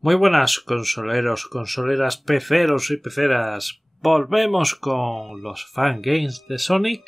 Muy buenas consoleros, consoleras, peceros y peceras. Volvemos con los fangames de Sonic.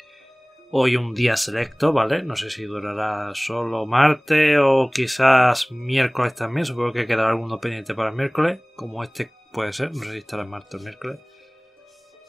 Hoy un día selecto, ¿vale? No sé si durará solo martes o quizás miércoles también. Supongo que quedará alguno pendiente para el miércoles. Como este puede ser. No sé si estará martes o miércoles.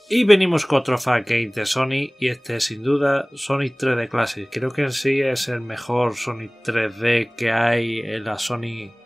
Y venimos con otro fangame de Sonic. Y este es sin duda Sonic 3D Classic. Creo que en sí es el mejor Sonic 3D que hay en la Sonic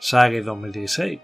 Saga 2016.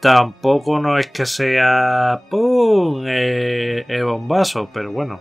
Tampoco no es que sea ¡pum! Eh, bombazo, pero bueno.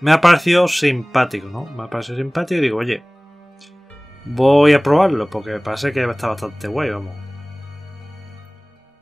Me ha parecido simpático, ¿no? Me ha parecido simpático y digo, oye, voy a probarlo porque me parece que está bastante guay, vamos.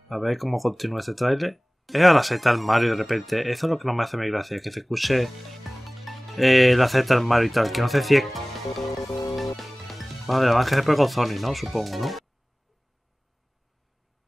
A ver cómo continúa este trailer. Es a la Z del Mario de repente. Eso es lo que no me hace mi gracia, que se escuche eh, la Z del Mario y tal. Que no sé si es Vale, además que se puede con Sony, ¿no? Supongo, ¿no?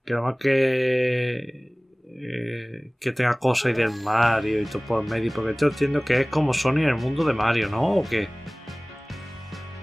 Que nada más que. Eh, que tenga cosas y del Mario y todo por medio. Porque yo entiendo que es como Sony en el mundo de Mario, ¿no? ¿O qué?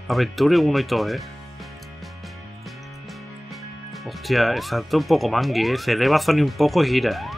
Aventura 1 y todo, ¿eh? Hostia, salta un poco mangui, ¿eh? Se eleva Sony un poco y gira.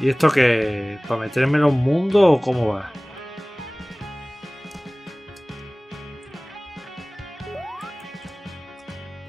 ¿Y esto qué? ¿Para meterme en los mundos o cómo va?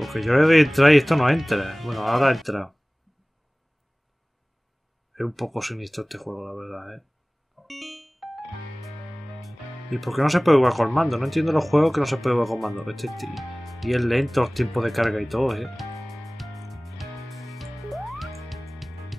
Porque yo le doy entrar y esto no entra. Bueno, ahora entra. Es un poco sinistro este juego, la verdad, ¿eh? ¿Y por qué no se puede jugar con mando? No entiendo los juegos que no se puede jugar con mando. Este, y es lento los tiempos de carga y todo, ¿eh?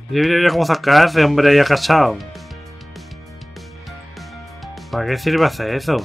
Mira, mira, mira cómo sacarse, hombre, ahí cachado. ¿Para qué sirve hacer eso?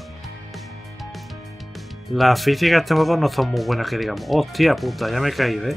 Las físicas de este juego no son muy buenas que digamos. Hostia puta, ya me he caído, ¿eh?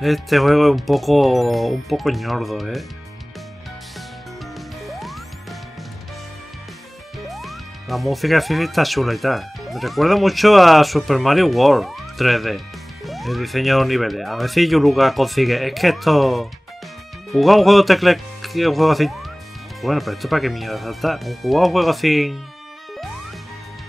Este juego es un poco... un poco ñordo, ¿eh? La música de está chula y tal. Me recuerda mucho a Super Mario World 3D. El diseño de los niveles. A ver si Yuruga consigue. Es que esto... Jugar un juego tecle... Un juego así... Bueno, pero esto para qué mierda está. Jugar un juego así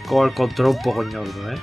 con el control un poco ñordo, ¿eh?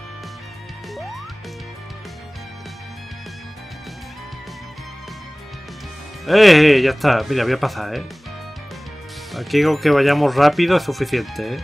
¡Eh! Ya está. Mira, voy a pasar, ¿eh? Aquí con que vayamos rápido es suficiente, ¿eh?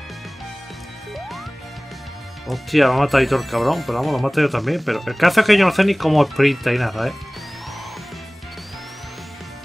Hostia, va a matar ahí todo el cabrón. Pero vamos, lo mato yo también. Pero el caso es que yo no sé ni cómo sprinta y nada, ¿eh?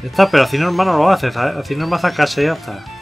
Ya está, pero así normal no lo hace, ¿sabes? Así normal sacarse y ya está.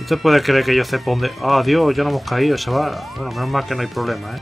¿Usted puede creer que yo sepa dónde...? ¡Ah, Dios! Ya no hemos caído, chaval. Bueno, menos mal que no hay problema, ¿eh?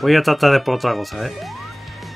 Voy a tratar de por otra cosa, ¿eh?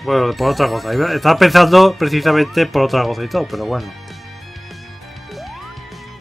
Bueno, de por otra cosa. Estaba pensando precisamente por otra cosa y todo, pero bueno.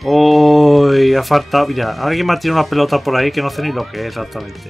Uy, ha faltado... Mira, alguien me ha tirado una pelota por ahí que no sé ni lo que es exactamente.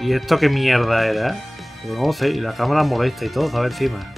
¿Y esto qué mierda era, eh? Pues no sé, y la cámara molesta y todo, ¿sabes? Encima.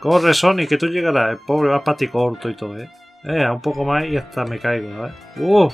Corre, Sony, que tú llegarás. El pobre va para ti corto y todo, ¿eh? Eh, un poco más y hasta me caigo, ¿eh? ¡Uh!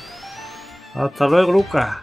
¡Hasta luego, Lucas!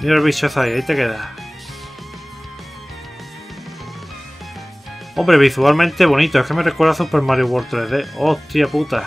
Mira el bicho ahí, ahí te queda. Hombre, visualmente bonito, es que me recuerda a Super Mario World 3D. ¡Hostia puta!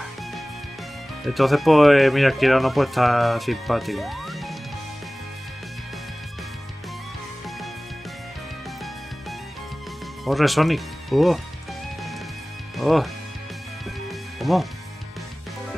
Entonces, pues, mira, aquí no puede estar simpático. Corre, Sonic. Uh. Oh. ¿Cómo?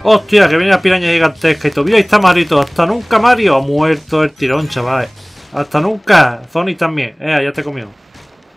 ¡Hostia! Que viene la piraña gigantesca y ahí está Marito. Hasta nunca, Mario. Ha muerto el tirón, chaval. Hasta nunca. Sonic también. Eh, ya te comió.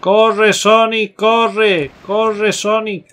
¡Corre, Sonic! ¡Corre! ¡Corre, Sonic!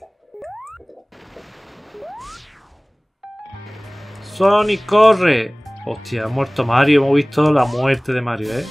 ¡Sonic, corre! Hostia, ha muerto Mario. Hemos visto la muerte de Mario, ¿eh?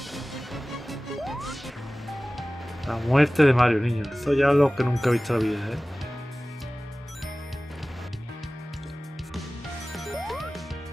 La muerte de Mario, niño. Eso ya es lo que nunca he visto en la vida, ¿eh?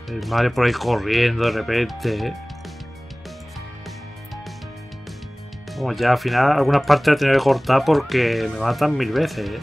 El Mario por ahí corriendo de repente, ¿eh? Como ya al final algunas partes la tengo que cortar porque me matan mil veces, ¿eh?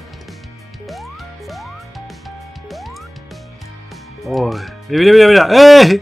Oh, mira, mira, mira. ¡Eh!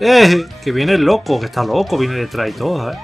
¡Eh! Que viene loco, que está loco, viene detrás y todo, ¿eh?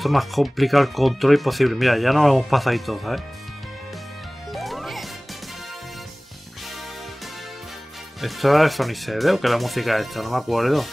Esto es más complicado el control imposible. Mira, ya no lo hemos pasado y. ¿Esto era el Sonic CD o que la música esta? No me acuerdo.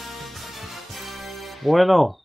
Bueno.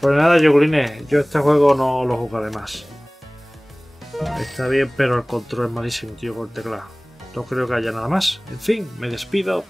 Pues nada, Yogurines, yo este juego no lo jugaré más. Está bien, pero el control es malísimo, tío, con el teclado. No creo que haya nada más. En fin, me despido.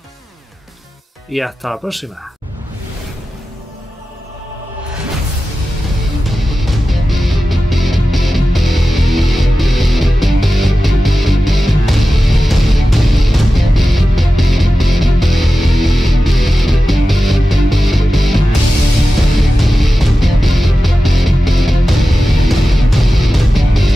Y hasta la próxima.